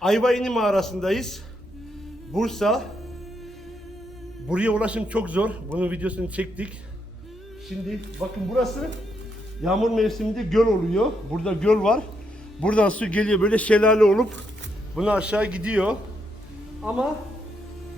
Ayvayni mağarasındayız. Bursa. Buraya ulaşım çok zor. Bunun videosunu çektik. Şimdi bakın burası yağmur mevsiminde göl oluyor. Burada göl var. Buradan su geliyor böyle şelale olup bunu aşağı gidiyor. Ama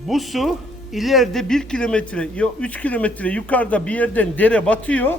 bu su ileride 1 kilometre, 3 kilometre yukarıda bir yerden dere batıyor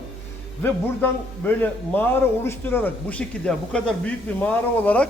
ve buradan böyle mağara oluşturarak bu şekilde bu kadar büyük bir mağara olarak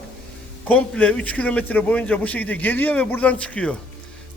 komple 3 kilometre boyunca bu şekilde geliyor ve buradan çıkıyor.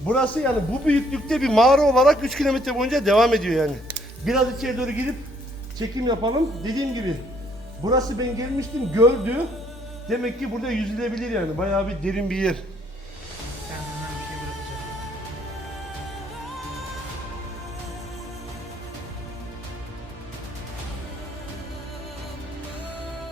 Burası yani bu büyüklükte bir mağara olarak 3 kilometre boyunca devam ediyor yani. Biraz içeri doğru gidip çekim yapalım. Dediğim gibi burası ben gelmiştim göldü. Demek ki burada yüzülebilir yani bayağı bir derin bir yer.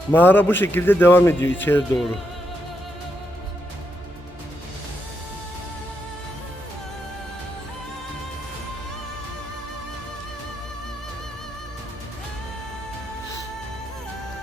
Mağara bu şekilde devam ediyor içeri doğru.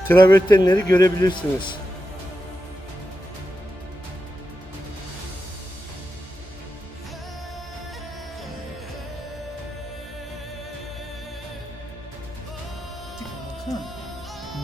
Travertenleri görebilirsiniz.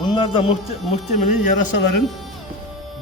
Bunlar da muhte- muhtemelen yarasaların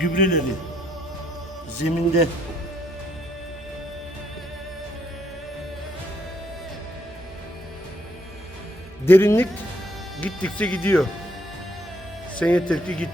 gübreleri. Zeminde. Derinlik gittikçe gidiyor. Sen yeter ki git.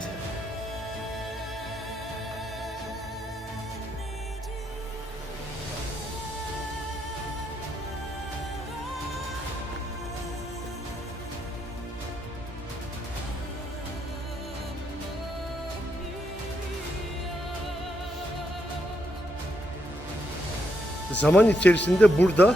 Zaman içerisinde burada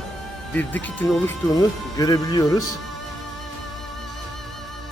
bir dikitin oluştuğunu görebiliyoruz.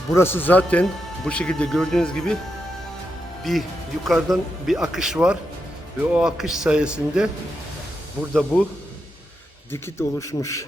Burası zaten bu şekilde gördüğünüz gibi bir yukarıdan bir akış var ve o akış sayesinde burada bu dikit oluşmuş.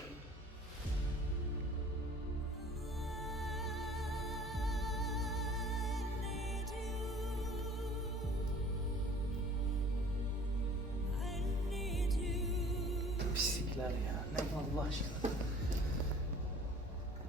Pislikler ya. Ne Allah aşkına.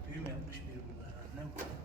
Büyü yapmış biri burada ya? Ne bu?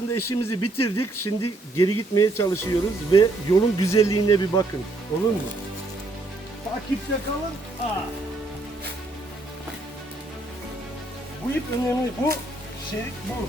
Aslında işimizi bitirdik. Şimdi geri gitmeye çalışıyoruz ve yolun güzelliğine bir bakın. Olur mu? Takipte kalın. Aa. Bu ip önemli. Bu şerit bu.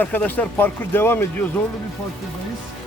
Arkadaşlar parkur devam ediyor. Zorlu bir parkurdayız.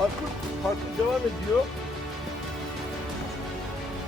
Parkur, parkur devam ediyor.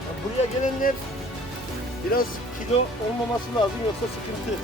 Ya buraya gelenler biraz kilo olmaması lazım yoksa sıkıntı.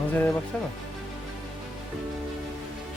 Manzaraya baksana.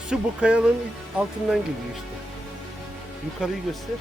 Su bu kayanın altından geliyor işte. Yukarıyı göster.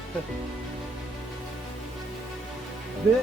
Ve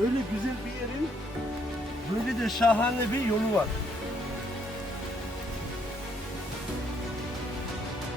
öyle güzel bir yerin böyle de şahane bir yolu var.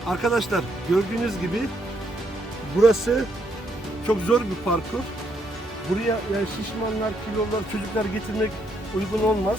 Arkadaşlar gördüğünüz gibi burası çok zor bir parkur. Buraya yani şişmanlar, kilolar, çocuklar getirmek uygun olmaz.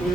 Ee,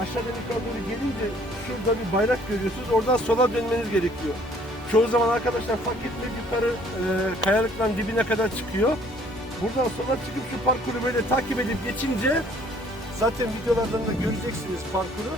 aşağıdan yukarı doğru gelince şurada bir bayrak görüyorsunuz. Oradan sola dönmeniz gerekiyor. Çoğu zaman arkadaşlar etmeyip yukarı e, kayalıkların dibine kadar çıkıyor. Buradan sola çıkıp şu parkuru böyle takip edip geçince zaten videolardan da göreceksiniz parkuru.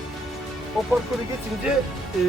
O parkuru geçince e,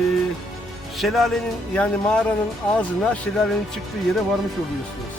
şelalenin yani mağaranın ağzına şelalenin çıktığı yere varmış oluyorsunuz.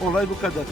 Olay bu kadar.